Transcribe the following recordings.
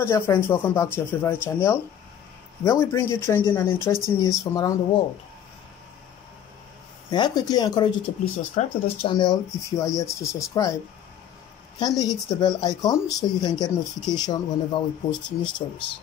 Hello dear friends, welcome back to your favorite channel where we bring you trending and interesting news from around the world. May I quickly encourage you to please subscribe to this channel if you are yet to subscribe. Kindly hit the bell icon so you can get notification whenever we post new stories.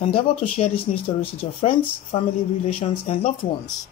Endeavor to share these news stories with your friends, family, relations, and loved ones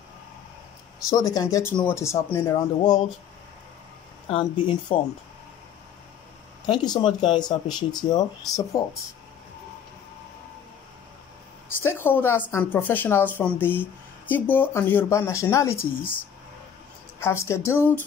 so they can get to know what is happening around the world and be informed. Thank you so much, guys. I appreciate your support. Stakeholders and professionals from the Igbo and Yoruba nationalities have scheduled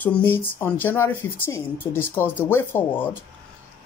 to meet on January 15 to discuss the way forward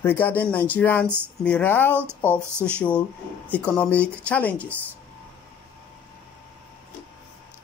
regarding Nigerians' myriad of social economic challenges.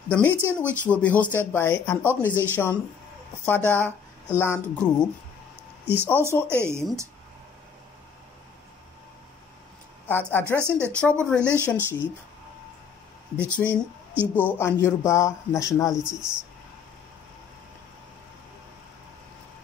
The meeting, which will be hosted by an organization, Fatherland Group, is also aimed at addressing the troubled relationship between Igbo and Yoruba nationalities.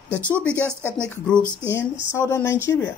The two biggest ethnic groups in southern Nigeria.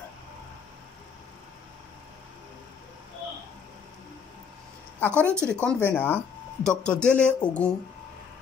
According to the convener, Dr. Dele Ogun,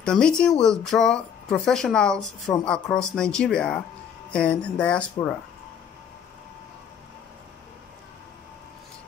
the meeting will draw professionals from across Nigeria and diaspora.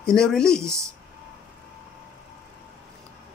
In a release,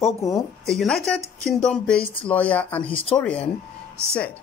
Ogun, a United Kingdom-based lawyer and historian, said,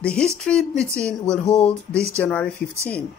the history meeting will hold this January 15,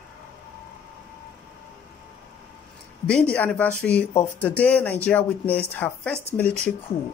being the anniversary of the day Nigeria witnessed her first military coup,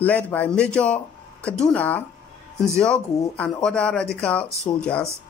led by Major Kaduna, Nzeogwu, and other radical soldiers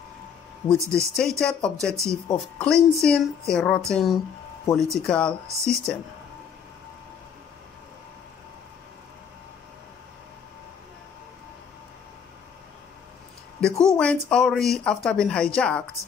with the stated objective of cleansing a rotten political system. The coup went awry after being hijacked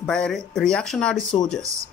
by re reactionary soldiers.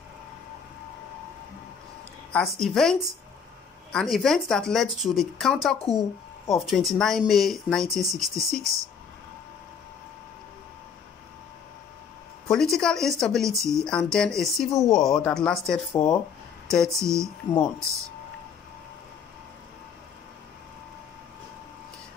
As events, an event that led to the counter coup of 29 May 1966. Political instability and then a civil war that lasted for 30 months.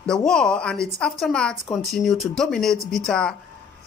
The war and its aftermath continue to dominate bitter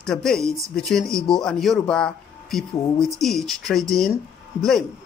debates between Igbo and Yoruba people with each trading blame.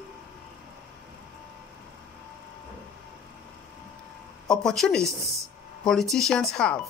Opportunists politicians have,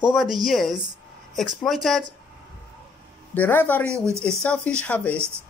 over the years, exploited the rivalry with a selfish harvest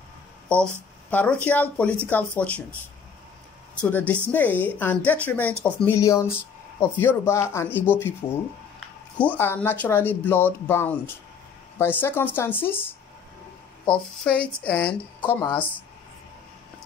of parochial political fortunes to the dismay and detriment of millions of Yoruba and Igbo people who are naturally blood-bound by circumstances of fate and commerce,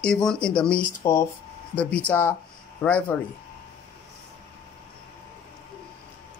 even in the midst of the bitter rivalry.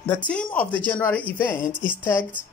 The theme of the January event is tagged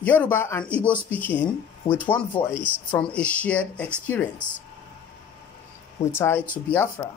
Yoruba and Igbo speaking with one voice from a shared experience. We tie to Biafra.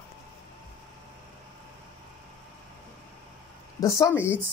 The summit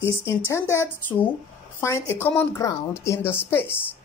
is intended to find a common ground in the space,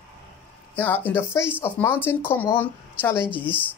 uh, in the face of mounting common challenges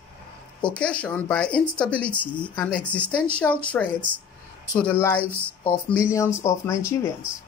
occasioned by instability and existential threats to the lives of millions of Nigerians.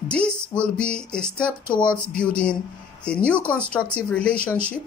This will be a step towards building a new constructive relationship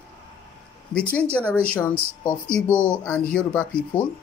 between generations of Igbo and Yoruba people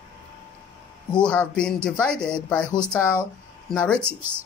who have been divided by hostile narratives,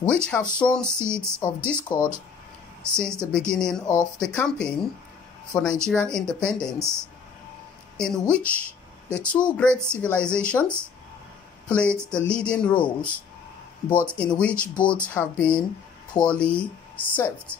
which have sown seeds of discord since the beginning of the campaign for Nigerian independence, in which the two great civilizations played the leading roles, but in which both have been poorly served.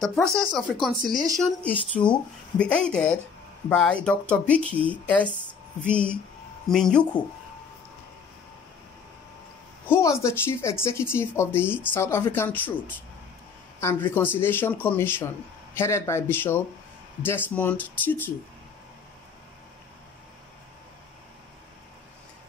The process of reconciliation is to be aided by Dr. Biki S. V. Minyuku, who was the chief executive of the South African Truth and Reconciliation Commission, headed by Bishop Desmond Tutu.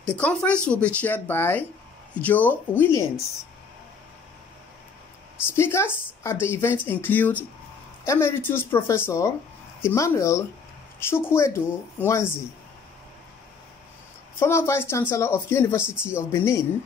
The conference will be chaired by Joe Williams. Speakers at the event include Emeritus Professor Emmanuel Chukwedo Nwanze, former Vice Chancellor of University of Benin,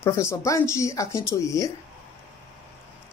Professor Banji Akintoye,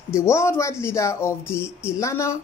the worldwide leader of the Ilana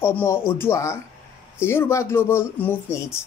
Omo Odua, a Yoruba global movement,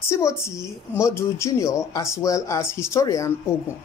Timothy Modu Jr., as well as historian Ogun.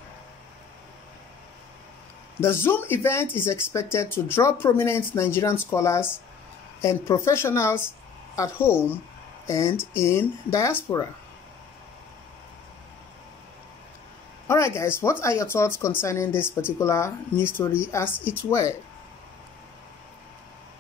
The Zoom event is expected to draw prominent Nigerian scholars and professionals at home and in diaspora. Alright guys, what are your thoughts concerning this particular news story as it were?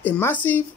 A massive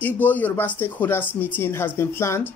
Igbo Yoruba stakeholders meeting has been planned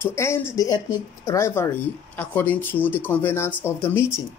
to end the ethnic rivalry according to the convenants of the meeting.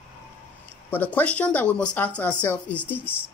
But the question that we must ask ourselves is this.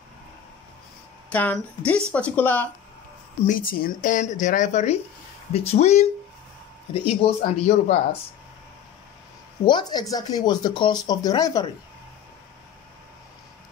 Can this particular meeting end the rivalry between the Igbos and the Yorubas? What exactly was the cause of the rivalry?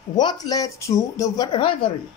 What led to the rivalry?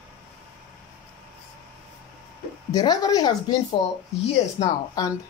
The rivalry has been for years now, and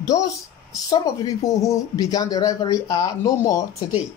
those some of the people who began the rivalry are no more today.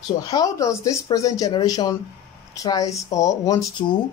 So how does this present generation tries or wants to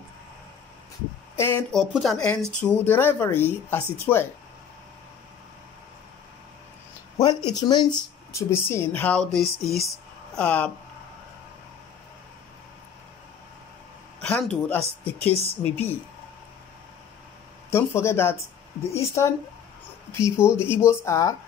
end or put an end to the rivalry as it were? Well, it remains to be seen how this is uh, handled as the case may be. Don't forget that the Eastern people, the Igbos are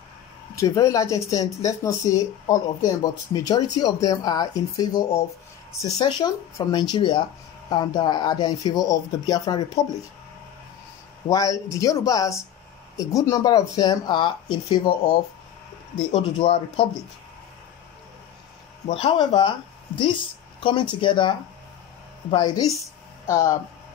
to a very large extent, let's not say all of them, but majority of them are in favor of secession from Nigeria and uh, they are in favor of the Biafran Republic. While the Yorubas, a good number of them are in favor of the Oduduwa Republic. But however, this coming together by this uh,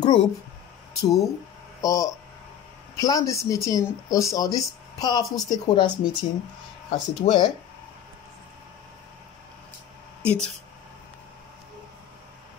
group to uh, plan this meeting or this powerful stakeholders meeting, as it were, it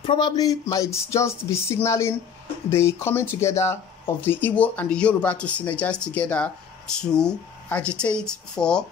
probably might just be signaling the coming together of the Igbo and the Yoruba to synergize together to agitate for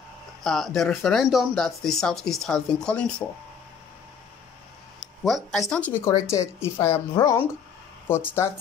uh, the referendum that the Southeast has been calling for. Well, I stand to be corrected if I am wrong, but that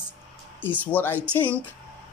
is what I think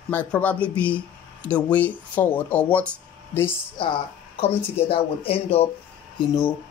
might probably be the way forward or what this uh, coming together will end up, you know,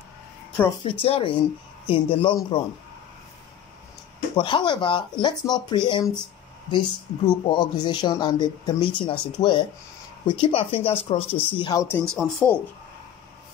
profiteering in the long run. But however, let's not preempt this group or organization and the, the meeting as it were. We keep our fingers crossed to see how things unfold.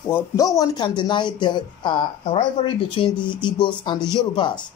Well, no one can deny the uh, rivalry between the Igbos and the Yorubas.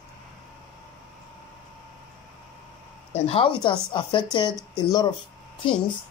And how it has affected a lot of things,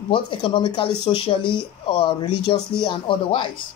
both economically, socially, or religiously, and otherwise.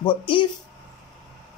But if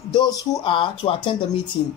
those who are to attend the meeting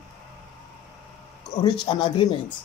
reach an agreement,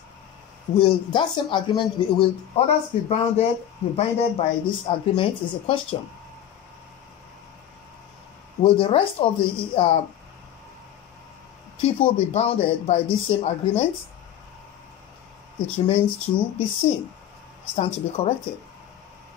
will that same agreement be, will others be bounded be binded by this agreement is a question. Will the rest of the uh, people be bounded by this same agreement? It remains to be seen, stand to be corrected.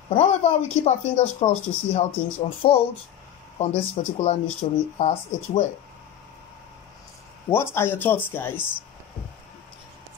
But however, we keep our fingers crossed to see how things unfold on this particular news story as it were. What are your thoughts, guys?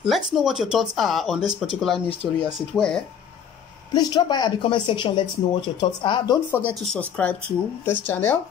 Let's know what your thoughts are on this particular news story as it were. Please drop by at the comment section. Let's know what your thoughts are. Don't forget to subscribe to this channel.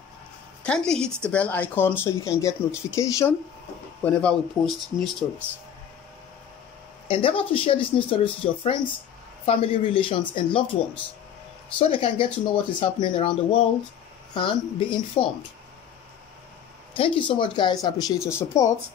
Kindly hit the bell icon so you can get notification whenever we post new stories. Endeavor to share these news stories with your friends, family, relations, and loved ones so they can get to know what is happening around the world and be informed. Thank you so much, guys. I appreciate your support,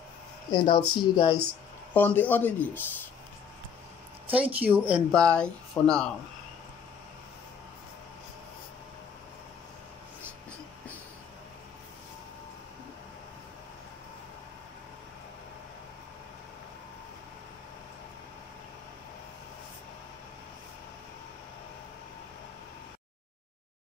and I'll see you guys on the other news. Thank you, and bye for now.